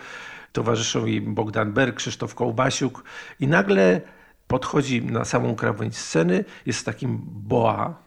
Towarzyszą jej Bogdan Berg, Krzysztof Kołbasiuk. I nagle podchodzi na samą krawędź sceny. Jest takim boa,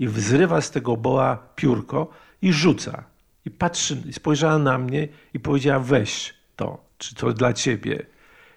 i wzrywa z tego boa piórko i rzuca. I patrzy, i spojrzała na mnie i powiedziała: Weź to, czy to dla ciebie.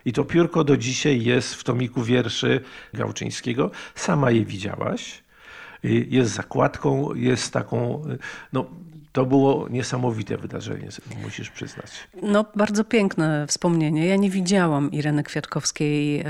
I to piórko do dzisiaj jest w tomiku wierszy Gałczyńskiego. Sama je widziałaś. Jest zakładką, jest taką, no, to było niesamowite wydarzenie, musisz przyznać. No, bardzo piękne wspomnienie. Ja nie widziałam Ireny Kwiatkowskiej e,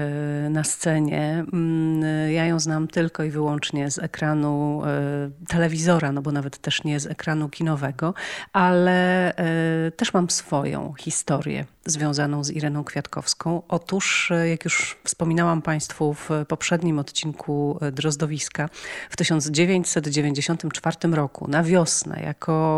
na scenie. Mm, ja ją znam tylko i wyłącznie z ekranu e, telewizora, no bo nawet też nie z ekranu kinowego, ale e, też mam swoją historię związaną z Ireną Kwiatkowską. Otóż, jak już wspominałam Państwu w poprzednim odcinku Drozdowiska, w 1994 roku na wiosnę, jako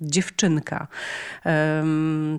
dziewczynka.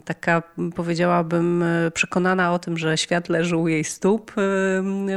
Taka powiedziałabym przekonana o tym, że świat leży u jej stóp.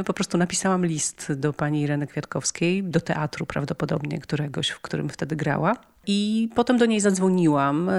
Po prostu napisałam list do pani Ireny Kwiatkowskiej, do teatru prawdopodobnie któregoś, w którym wtedy grała. I potem do niej zadzwoniłam e,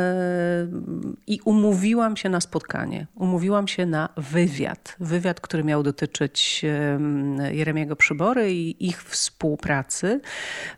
i umówiłam się na spotkanie. Umówiłam się na wywiad. Wywiad, który miał dotyczyć Jeremiego Przybory i ich współpracy.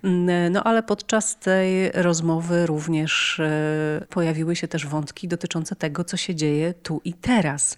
Mm, no ale podczas tej rozmowy również e, pojawiły się też wątki dotyczące tego, co się dzieje tu i teraz.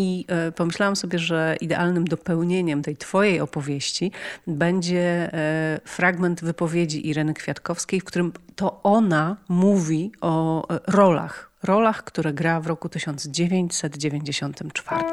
I e, pomyślałam sobie, że idealnym dopełnieniem tej Twojej opowieści będzie e, fragment wypowiedzi Ireny Kwiatkowskiej, w którym to ona mówi o e, rolach, rolach, które gra w roku 1994.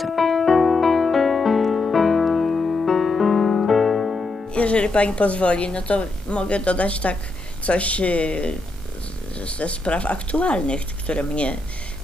jeżeli pani pozwoli, no to mogę dodać tak coś ze spraw aktualnych, które mnie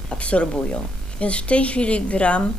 absorbują. Więc w tej chwili gram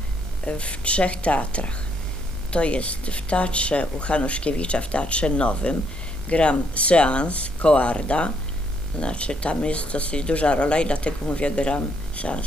w trzech teatrach. To jest w Teatrze u Hanuszkiewicza, w Teatrze Nowym. Gram seans Koarda, znaczy tam jest dosyć duża rola i dlatego mówię gram seans,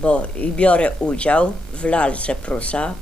bo i biorę udział w lalce Prusa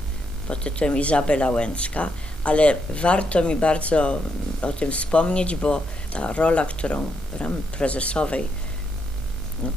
pod tytułem Izabela Łęcka, ale warto mi bardzo o tym wspomnieć, bo ta rola, którą gram prezesowej,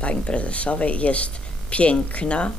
pani prezesowej jest piękna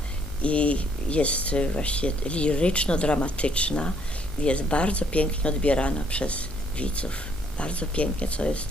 i jest właśnie liryczno-dramatyczna, jest bardzo pięknie odbierana przez widzów. Bardzo pięknie, co jest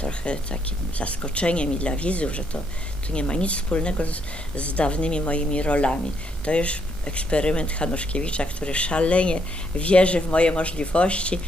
trochę takim zaskoczeniem i dla widzów, że to tu nie ma nic wspólnego z, z dawnymi moimi rolami. To już eksperyment Hanuszkiewicza, który szalenie wierzy w moje możliwości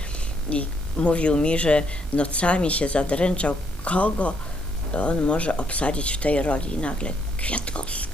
i mówił mi, że nocami się zadręczał, kogo on może obsadzić w tej roli. I nagle Kwiatkowska.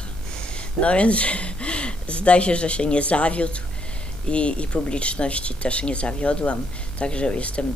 No więc zdaje się, że się nie zawiódł i, i publiczności też nie zawiodłam, także jestem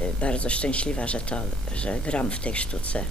y, bardzo szczęśliwa, że, to, że gram w tej sztuce.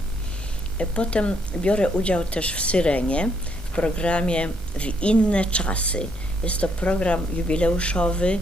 Potem biorę udział też w Syrenie, w programie W inne czasy. Jest to program jubileuszowy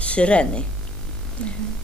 Syreny,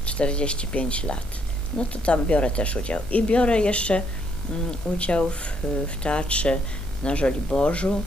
45 lat. No to tam biorę też udział. I biorę jeszcze mm, udział w, w teatrze na Żoliborzu,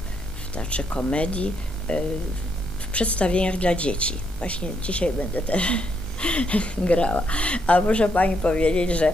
w teatrze komedii, e, w przedstawieniach dla dzieci. Właśnie dzisiaj będę też grała. A muszę Pani powiedzieć, że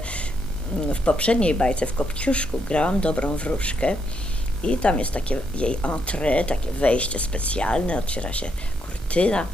mm, w poprzedniej bajce w Kopciuszku grałam dobrą wróżkę i tam jest takie jej entrée, takie wejście specjalne, otwiera się kurtyna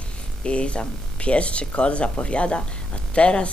i tam pies czy kot zapowiada, a teraz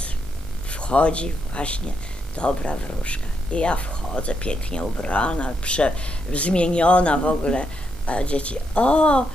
wchodzi właśnie dobra wróżka. I ja wchodzę pięknie ubrana, prze, zmieniona w ogóle, a dzieci, o,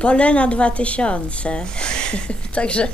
Polena 2000. Także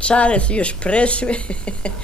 czary już prysły.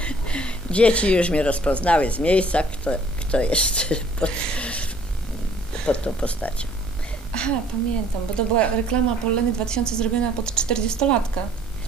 Dzieci już mnie rozpoznały z miejsca, kto, kto jest pod, pod tą postacią. Aha, pamiętam, bo to była reklama Poleny 2000 zrobiona pod 40-latka.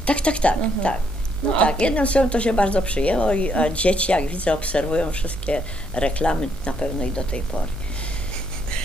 Tak, tak, tak, mhm. tak. No, no tak, jednym słowem to się bardzo przyjęło, i, a dzieci, jak widzę, obserwują wszystkie reklamy na pewno i do tej pory.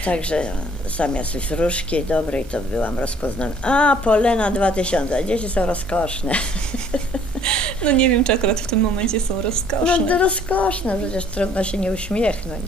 Także zamiast wróżki dobrej to byłam rozpoznana. A, Polena 2000, dzieci są rozkoszne. No nie wiem, czy akurat w tym momencie są rozkoszne. No to rozkoszne, przecież trudno się nie uśmiechnąć.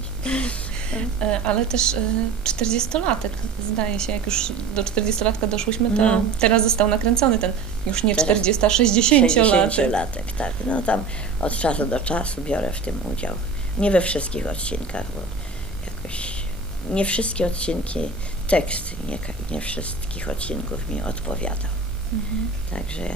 E, ale też 40-latek, e, zdaje się, jak już do 40-latka doszłyśmy, to no. teraz został nakręcony ten już nie 40, a 60-latek. 60-latek, tak. No tam od czasu do czasu biorę w tym udział. Nie we wszystkich odcinkach, bo nie wszystkie odcinki, tekst nie, nie wszystkich odcinków mi odpowiadał. Mhm. Także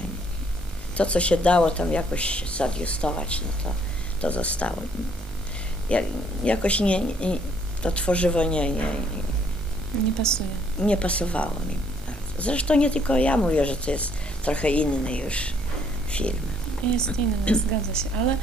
to, co się dało tam jakoś zadiustować, no to, to zostało. Ja, jakoś nie, nie, to tworzywo nie, nie, nie pasuje. Nie pasowało mi bardzo. Zresztą nie tylko ja mówię, że to jest trochę inny już film. Jest inny, zgadza się, ale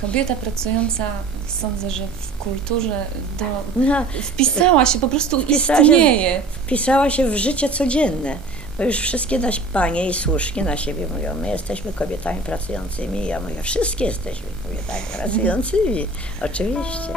kobieta pracująca, sądzę, że w kulturze do, no, wpisała się, po prostu wpisała istnieje. Się, wpisała się w życie codzienne. Bo już wszystkie nasze panie i słusznie na siebie mówią, my jesteśmy kobietami pracującymi. Ja mówię, wszystkie jesteśmy kobietami pracującymi. Oczywiście.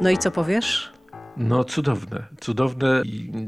No i co powiesz? No cudowne, cudowne,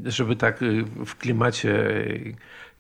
żeby tak y, w klimacie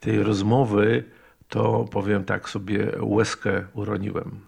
tej rozmowy to powiem tak sobie łezkę uroniłem.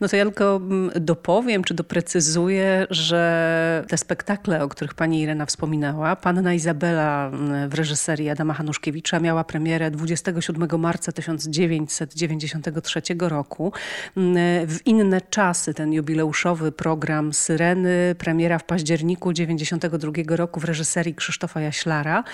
No to ja tylko mm, dopowiem, czy doprecyzuję, że te spektakle, o których pani Irena wspominała, Panna Izabela mm, w reżyserii Adama Hanuszkiewicza miała premierę 27 marca 1993 roku. Mm, w inne czasy ten jubileuszowy program Syreny, premiera w październiku 92 roku w reżyserii Krzysztofa Jaślara.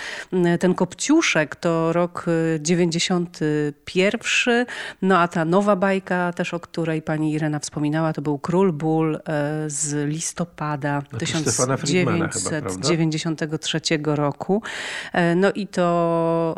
Ten Kopciuszek to rok 91 pierwszy. No a ta nowa bajka też, o której pani Irena wspominała, to był Król Ból z listopada no 1993 roku. No i to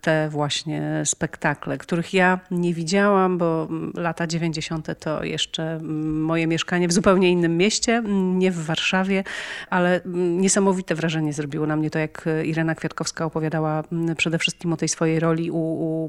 te właśnie spektakle, których ja nie widziałam, bo lata 90. to jeszcze moje mieszkanie w zupełnie innym mieście, nie w Warszawie, ale niesamowite wrażenie zrobiło na mnie to, jak Irena Kwiatkowska opowiadała przede wszystkim o tej swojej roli u, u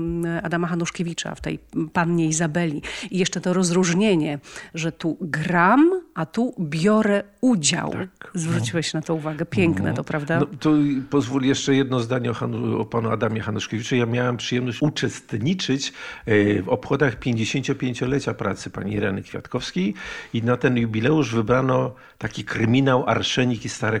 Adama Hanuszkiewicza w tej Pannie Izabeli. I jeszcze to rozróżnienie, że tu gram, a tu biorę udział. Tak, Zwróciłeś no. na to uwagę. Piękne no. to, prawda? No, to pozwól jeszcze jedno zdanie o, Hanu, o panu Adamie Hanuszkiewiczu. Ja miałem przyjemność uczestniczyć e, w obchodach 55-lecia pracy pani Ireny Kwiatkowskiej i na ten jubileusz wybrano taki kryminał Arszenik i Stare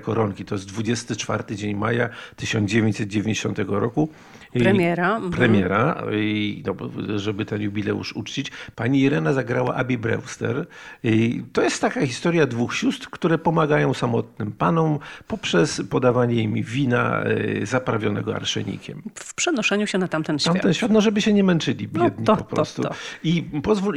Koronki. To jest 24 dzień maja 1990 roku. Premiera. I, premiera, i, no, żeby ten jubileusz uczcić. Pani Irena zagrała Abi Brewster. I to jest taka historia dwóch sióstr, które pomagają samotnym panom poprzez podawanie im wina e, zaprawionego arszenikiem. W przenoszeniu się na tamten świat. Tamten świat, no żeby się nie męczyli no biedni no to, po prostu. To, to. I pozwól,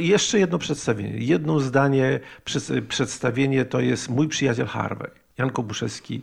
jeszcze jedno przedstawienie. Jedno zdanie, przedstawienie to jest mój przyjaciel Harvey. Jan Kobuszewski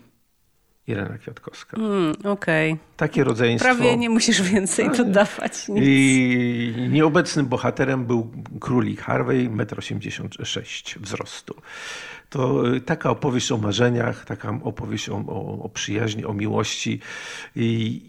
Irena Kwiatkowska. Mm, Okej. Okay. Takie rodzeństwo. Prawie nie musisz więcej dodawać. Nic. I nieobecnym bohaterem był królik Harvey, 1,86 m wzrostu. To y, taka opowieść o marzeniach, taka opowieść o, o, o przyjaźni, o miłości i,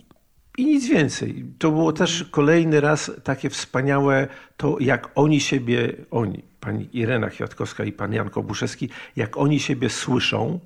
i nic więcej. To było też kolejny raz takie wspaniałe to, jak oni siebie, oni, pani Irena Kwiatkowska i pan Jan Kobuszewski, jak oni siebie słyszą,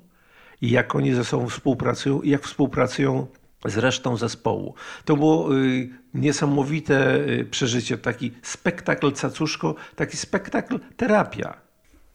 jak oni ze sobą współpracują i jak współpracują z resztą zespołu. To było y, niesamowite y, przeżycie, taki spektakl cacuszko, taki spektakl terapia.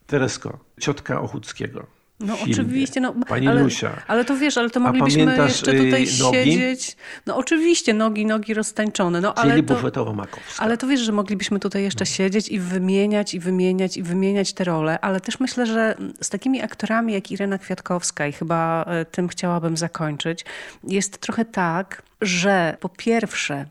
Teresko, ciotka Ochuckiego. No filmie. oczywiście, no, Pani ale. Ale to wiesz, ale to moglibyśmy jeszcze tutaj y, nogi? siedzieć. No oczywiście, nogi, nogi roztańczone. No, ale to, bufetowo-makowska. Ale to wiesz, że moglibyśmy tutaj jeszcze no. siedzieć i wymieniać, i wymieniać, i wymieniać te role, ale też myślę, że z takimi aktorami jak Irena Kwiatkowska i chyba e, tym chciałabym zakończyć, jest trochę tak, że po pierwsze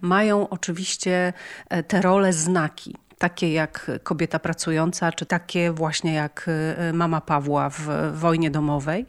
mają oczywiście e, te role znaki takie jak kobieta pracująca, czy takie właśnie jak y, mama Pawła w wojnie domowej,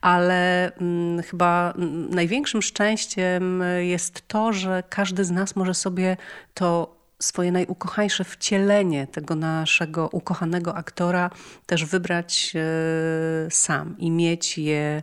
ale mm, chyba największym szczęściem jest to, że każdy z nas może sobie to swoje najukochańsze wcielenie tego naszego ukochanego aktora też wybrać e, sam i mieć je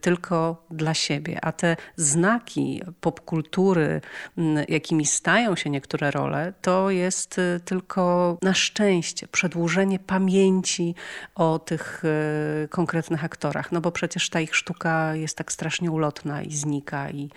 tylko dla siebie. A te znaki popkultury, jakimi stają się niektóre role, to jest e, tylko na szczęście przedłużenie pamięci o tych konkretnych aktorach. No bo przecież ta ich sztuka jest tak strasznie ulotna i znika i,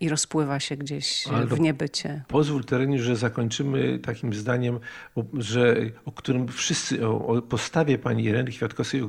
i rozpływa się gdzieś w niebycie. Pozwól Terenie, że zakończymy takim zdaniem, że, o którym wszyscy, o, o postawie pani Ireny Kwiatkowskiej, o,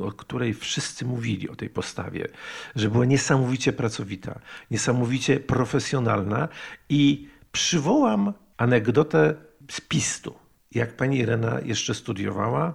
o której wszyscy mówili, o tej postawie, że była niesamowicie pracowita, niesamowicie profesjonalna i przywołam anegdotę z Pistu. Jak pani Irena jeszcze studiowała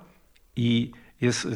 i jest,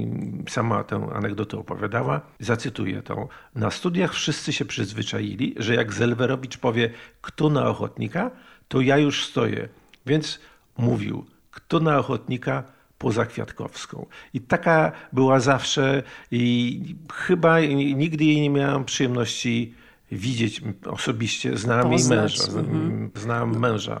sama tę anegdotę opowiadała, zacytuję tą. Na studiach wszyscy się przyzwyczaili, że jak Zelwerowicz powie, kto na ochotnika, to ja już stoję. Więc mówił, kto na ochotnika, poza Kwiatkowską. I taka była zawsze i chyba nigdy jej nie miałam przyjemności widzieć osobiście. Znałam jej męża. Mhm. Znałam męża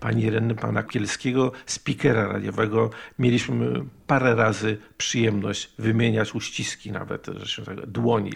pani Ireny, pana Kielskiego, speakera radiowego. Mieliśmy parę razy przyjemność wymieniać uściski nawet, zresztą tak, dłoni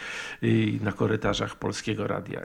na korytarzach Polskiego Radia.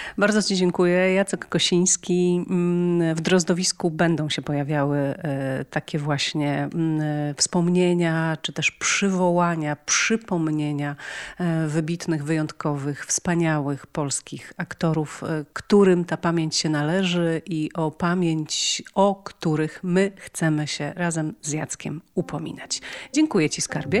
Bardzo Ci dziękuję. Jacek Kosiński. Mm, w Drozdowisku będą się pojawiały e, takie właśnie mm, wspomnienia, czy też przywołania, przypomnienia e, wybitnych, wyjątkowych, wspaniałych polskich aktorów, którym ta pamięć się należy i o pamięć, o których my chcemy się razem z Jackiem upominać. Dziękuję Ci, skarbie.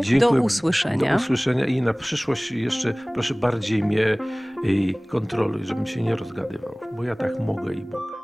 Dziękuję. Do usłyszenia. Do usłyszenia i na przyszłość jeszcze proszę bardziej mnie kontroluj, żebym się nie rozgadywał, bo ja tak mogę i mogę.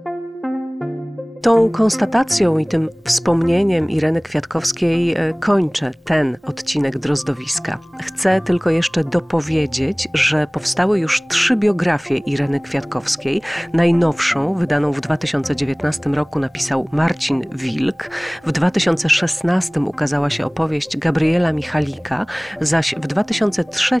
Tą konstatacją i tym wspomnieniem Ireny Kwiatkowskiej e, kończę ten odcinek Drozdowiska. Chcę tylko jeszcze dopowiedzieć, że powstały już trzy biografie Ireny Kwiatkowskiej. Najnowszą, wydaną w 2019 roku, napisał Marcin Wilk. W 2016 ukazała się opowieść Gabriela Michalika, zaś w 2003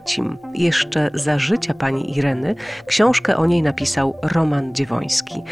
jeszcze za życia pani Ireny książkę o niej napisał Roman Dziewoński.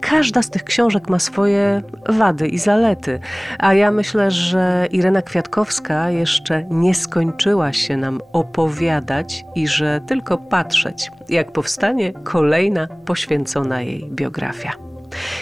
Każda z tych książek ma swoje wady i zalety, a ja myślę, że Irena Kwiatkowska jeszcze nie skończyła się nam opowiadać i że tylko patrzeć, jak powstanie kolejna poświęcona jej biografia.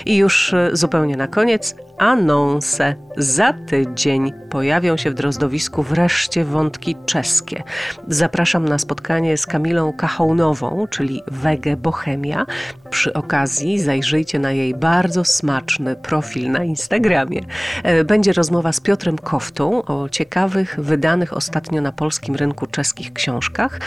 I już zupełnie na koniec anonse. Za tydzień pojawią się w Drozdowisku wreszcie wątki czeskie. Zapraszam na spotkanie z Kamilą Kachołnową, czyli Wege Bohemia. Przy okazji zajrzyjcie na jej bardzo smaczny profil na Instagramie. E, będzie rozmowa z Piotrem Koftą o ciekawych, wydanych ostatnio na polskim rynku czeskich książkach.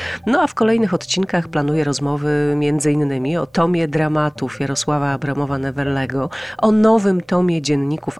No a w kolejnych odcinkach planuję rozmowy m.in. o tomie dramatów Jarosława Abramowa-Neverlego, o nowym tomie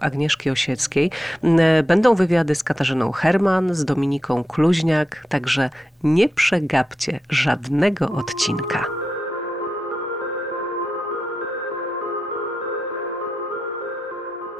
Agnieszki Osieckiej. Będą wywiady z Katarzyną Herman, z Dominiką Kluźniak, także nie przegapcie żadnego odcinka.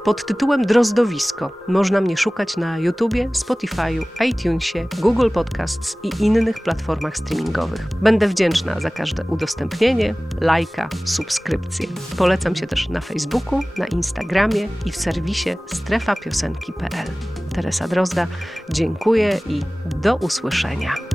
Pod tytułem Drozdowisko. Można mnie szukać na YouTubie, Spotify'u, iTunesie, Google Podcasts i innych platformach streamingowych. Będę wdzięczna za każde udostępnienie, lajka, subskrypcję. Polecam się też na Facebooku, na Instagramie i w serwisie strefapiosenki.pl. Teresa Drozda, dziękuję i do usłyszenia.